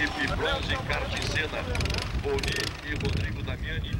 Equipe bronze kart em cena, Boni e Rodrigo Damiani,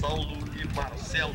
Saulo e Marcelo.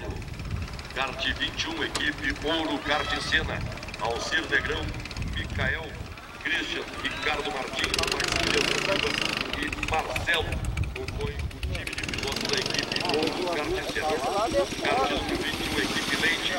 Kart 21, equipe ouro kart em cena, Alcir Negrão, Micael, Christian, Ricardo Martins, Maximiliano e Marcelo. Compõe o time de pilotos da equipe ouro kart em cena. Kart número 21, equipe Leite,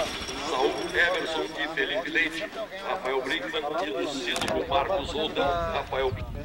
Saúl Everson e Felipe Leite, Rafael Brinkman e Luciano Marcos Roldão, Rafael Kart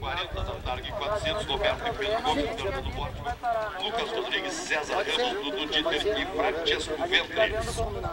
40, Zantarg 400, Roberto e Pedro Gomes, Fernando Bortman, Lucas Rodrigues, César Ramos, Dudu Dieter e Francesco Ventre.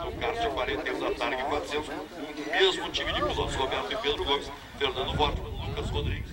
No Kart 40 e Zantarg 400, o mesmo time de pilotos, Roberto e Pedro Gomes, Fernando Bortman, Lucas Rodrigues,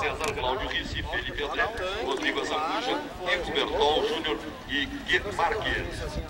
César Cláudio Ricci, Felipe André, Rodrigo Azambuja, Ex Bertol Júnior e Gui Marques.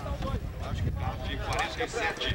47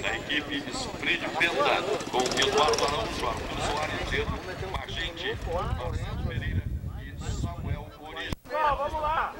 da equipe Sprint Penta com Eduardo Araújo, Arthur Soares, Pedro Magente, Marcelo Pereira e Samuel Origi. Vamos lá!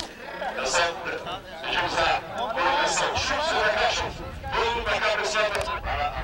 Pedimos a colocação chute sobre a caixa, gol da cabeçada para a.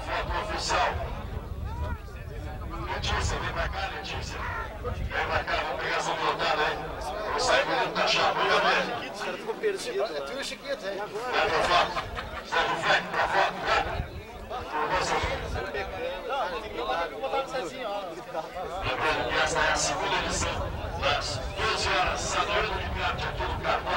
Letícia, vem pra cá, Letícia. Vem pra cá, vamos pegar essa. Vamos sair bonito da Gabriel? Os caras ficam perdidos. É tudo chiquito, hein? Vai pra foto. Sérgio Frank, pra foto,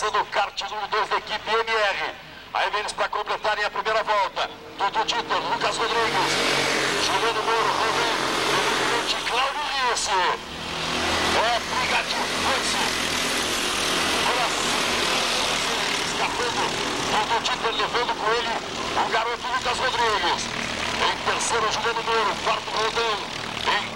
colocação,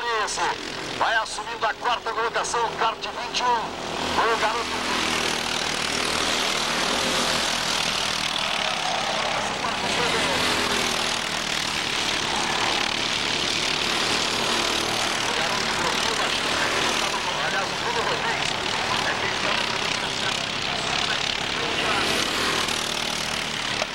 13. Vai assumindo a quarta colocação, kart 21. O garoto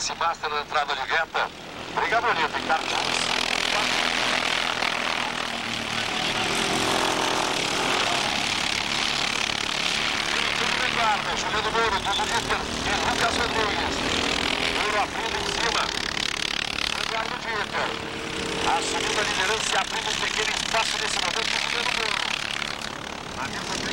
si bastano entrambe le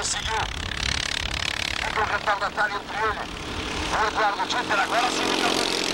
CSU. è il rettangolare in trione. Ora guardo, gente, la guerra si è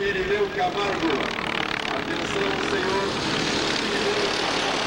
Irineu Camargo. Atenção, senhor Irineu Camargo.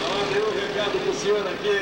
Não deu um recado pro senhor aqui.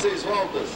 106 voltas,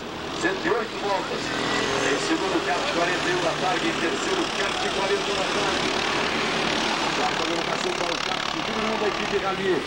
108 voltas. Em segundo, kart 41 da tarde. Em terceiro, kart 40 da tarde. Quarta colocação para o kart número 1 da equipe Rally. Em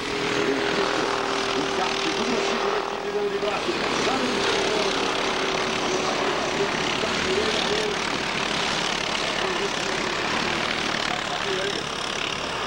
quinto, o kart número 5 da equipe Mão de Braço. Passaram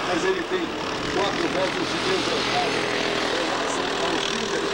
mas ele tem quatro voltas de desvantagem em relação aos líderes.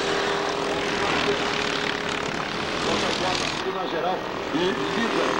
Volta na geral e líder.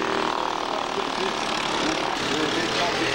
O Ricardo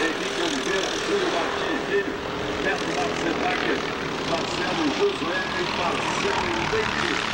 Henrique Oliveira, Júlio Martins Filho, Neto Marcelac, Marcelo Josué e Marcelo Leite.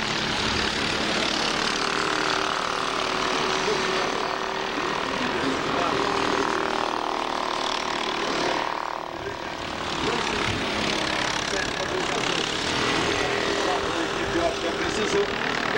é preciso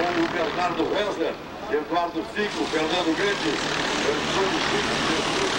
é o Bernardo Wesler, Eduardo Fico, Fernando Grandes, Antônio Chico, Jesus,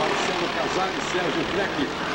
Marcelo Casale, Sérgio Fleck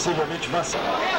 Possivelmente vacina.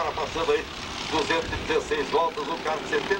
agora passando aí 216 voltas, o carro de 70.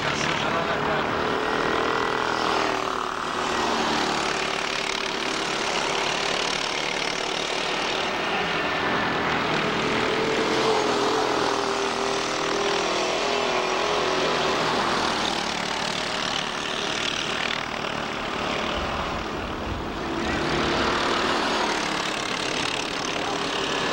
Classificação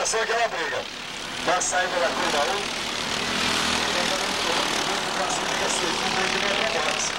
colocação aquela briga. Na saída da curva 1, o classifica segundo aqui na boxe.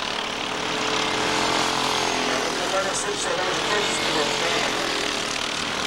É um trabalho excepcional de todos os pilotos.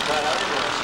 Maravilhoso.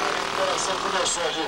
A recuperação começou ali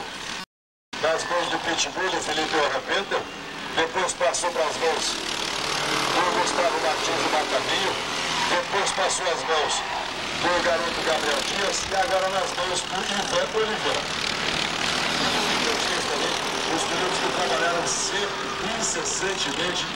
nas mãos do Pitbull, do Felipe Orrapenta, depois passou para as mãos do Gustavo Martins do Matabinho, depois passou as mãos do garoto Gabriel Dias e agora nas mãos do Ivan Oliveira. Os pilotos que trabalharam sempre, incessantemente,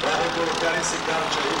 para recolocar esse kart aí.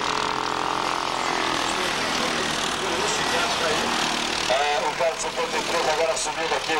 Esse kart aí. Ah, o kart 73 agora subindo aqui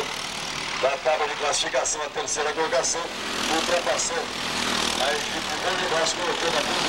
da tábua de classificação, a terceira colocação, ultrapassou a equipe do Univas, colocando a ponta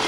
do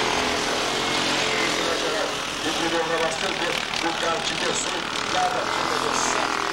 quarto lugar nacional. E primeiro na bastante o kart de 18, lá da turma do Sapinha.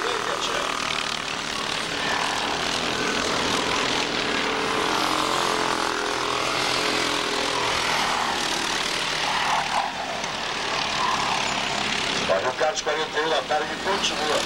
Olha, o kart 41 da tarde continua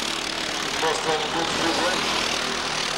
mostrando muito brilhante.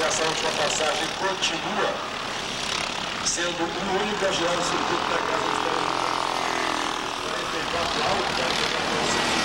Essa última passagem continua sendo o único a girar o circuito da casa dos 44 alto, vai chegar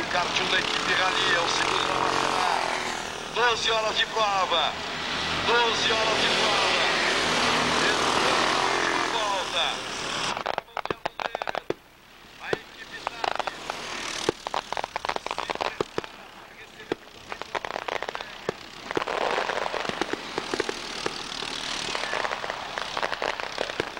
o kart 1 da equipe Rally, é o segundo na Massará. 12 horas de prova. 12 horas de prova.